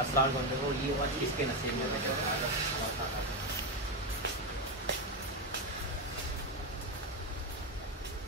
اسرار بندے کو یہ وقت کس کے نصیب میں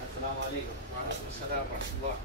السلام علیکم وعلیکم السلام ورحمۃ اللہ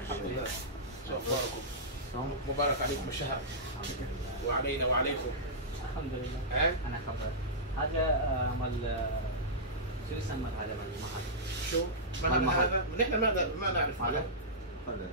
الحمد لله شو اخباركم؟ مبارك عليكم الشهر وعلينا وعليكم الحمد لله أه؟ أنا خبر هذا مال شو يسمى هذا المحل شو؟ ما هذا؟ نحن ما ما نعرف هذا المحل هذا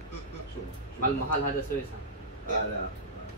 شو؟ ما المحل هذا شو يسمى؟ لا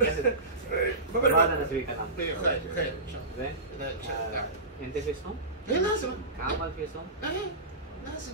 هذا نسوي كلام خير خير ان شاء الله زين انت في صوم؟ إيه لازم كعمل في صوم؟ إيه لازم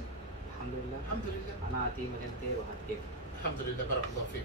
الحمد لله الحمد لله أنا اتي من انت وهات كيف الحمد لله بارك الله فيك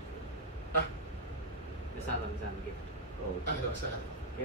لسانا لسانا كيف أهلا وسهلا؟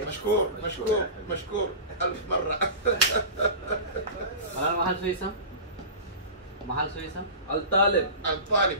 مشكور مشكور مشكور مره مولانا محل اسم؟ محل اسم؟ الطالب الطالب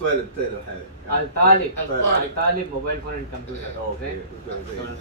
طالب طالب حالي الطالب. الطالب. الطالب. موبايل فون اند كمبيوटर أوكي. زين؟ زين.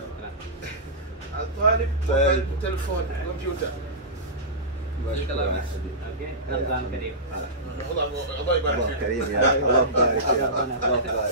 الطالب. موبايل تلفون كمبيوتر. أوكي. رمضان كريم. الله الله يبارك الله فيك. كريم يا الله يبارك يا الله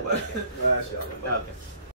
يبارك. ما شاء الله أوكي.